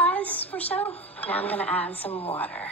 fries or so. Now I'm gonna add some water.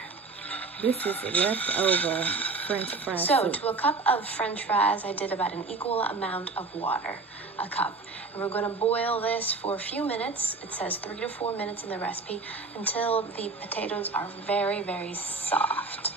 This is leftover French fries. So soup. to a cup of French fries, I did about an equal amount of water, a cup. And we're gonna boil this for a few minutes. It says three to four minutes in the recipe until the potatoes are very, very soft.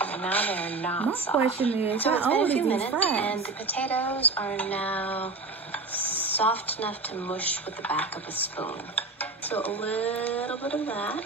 And now they're not My soft. question is, so how it's been a old few is these minutes, fries? and the potatoes are now soft enough to mush with the back of a spoon. So a little bit of that.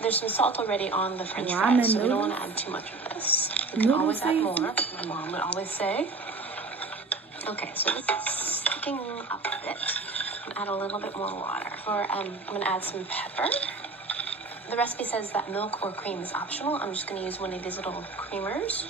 There's some salt already on the French Ramen fries, so we don't want to add too much of this. We can always add more. My mom would always say. Okay, so this is sticking up a bit. I'm gonna add a little bit more water. Or um, I'm gonna add some pepper. The recipe says that milk or cream is optional. I'm just gonna use one of these little creamers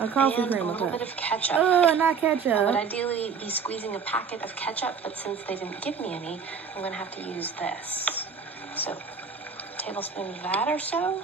a coffee and a creamer little cup. bit of ketchup. Oh, not ketchup. I would ideally be squeezing a packet of ketchup, but since they didn't give me any, I'm gonna have to use this. So, a tablespoon of that or so.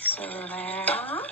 So that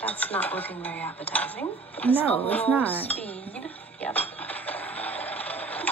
that's not looking very appetizing. This No, it's not. Speed. Yep.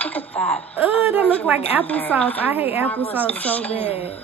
Look at that. Oh, that look like applesauce. I hate applesauce so bad.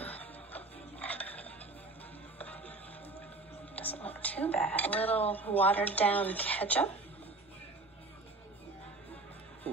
A little watered down ketchup.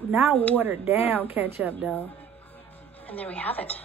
Not watered down ketchup though. And there we have it.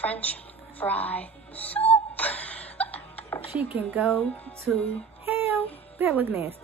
French fry soup. She can go to hell. That look nasty.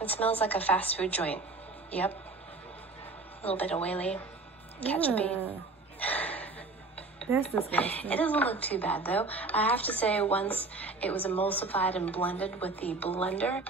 It smells like a fast food joint. Yep. A little bit of oily, ketchupy. Ugh. That's disgusting. It doesn't look too bad though. I have to say, once it was emulsified and blended with the blender,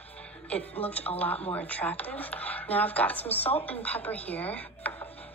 it looked a lot more attractive. Now I've got some salt and pepper here.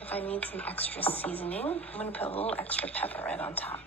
If I need some extra seasoning, I'm gonna put a little extra pepper right on top.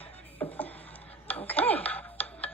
Okay,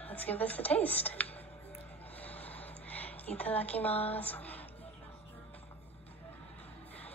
let's give this a taste. Itadakimasu.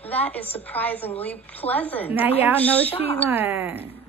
That is surprisingly pleasant. Now y'all know she lying.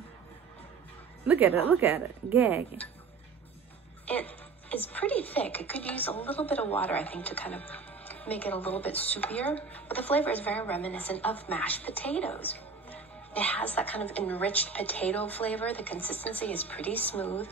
Look at it. Look at it. Gagging. It is pretty thick. It could use a little bit of water, I think, to kind of make it a little bit soupier. But the flavor is very reminiscent of mashed potatoes. It has that kind of enriched potato flavor. The consistency is pretty smooth.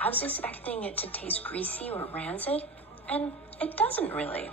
I was expecting it to taste greasy or rancid, and it doesn't really.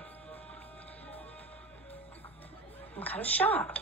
I'm kind of shocked.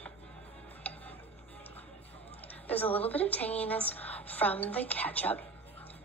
There's a little bit of tanginess from the ketchup.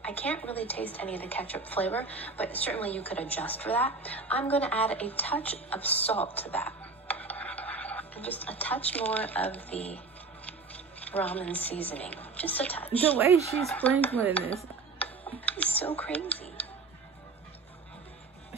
I can't really taste any of the ketchup flavor, but certainly you could adjust for that. I'm going to add a touch of salt to that. And just a touch more of the ramen seasoning. Just a touch. The way she's sprinkling this. It's so crazy.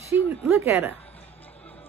She look at her.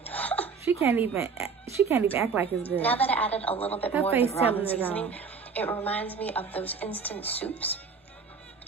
She can't even. She can't even act like it's good. Now that I added a little bit Her more of the ramen seasoning. It reminds me of those instant soups.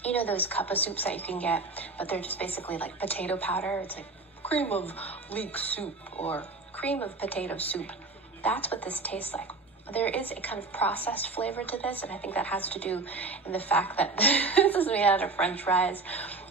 You know those cup of soups that you can get, but they're just basically like potato powder. It's like cream of leek soup or cream of potato soup. That's what this tastes like. There is a kind of processed flavor to this, and I think that has to do in the fact that this is made out of French fries,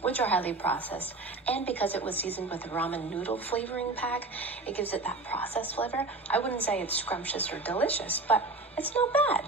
which are highly processed, and because it was seasoned with a ramen noodle flavoring pack, it gives it that processed flavor. I wouldn't say it's scrumptious or delicious, but it's not bad.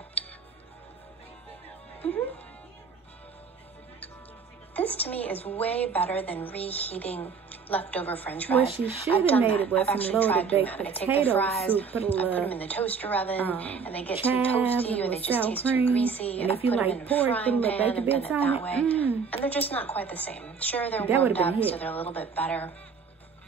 This to me is way better than reheating leftover French fries. What she should I've have done made that. it with I've some actually loaded baked that. I take the potato fries, soup, put a I put them in the toaster oven, um, and they get too toasty or they just taste cream, too greasy. and I if you put them like in a pork, put a frying little pan baked and done bits it on that it. way. Mm. And they're just not quite the same. Sure, they're That warmed up, hit. so they're a little bit better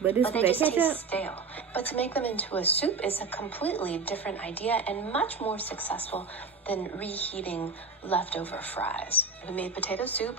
But but they they just ketchup. taste stale. But to make them into a soup is a completely different idea and much more successful than reheating leftover fries. We made potato soup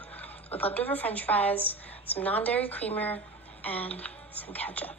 with leftover french fries, some non dairy creamer, and some ketchup.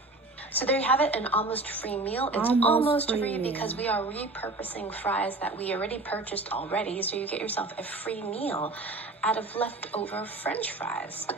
So there you have it, an almost free meal. It's Almost almost, free free, because we are repurposing fries that we already purchased already. So you get yourself a free meal out of leftover french fries.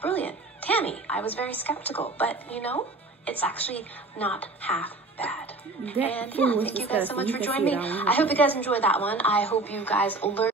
Brilliant. Tammy, I was very skeptical, but you know, it's actually not half bad. That and yeah, thank you guys so much for joining me. see it on I hope you guys enjoyed that one. I hope you guys learned.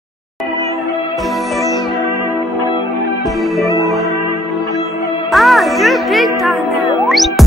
You're big time now.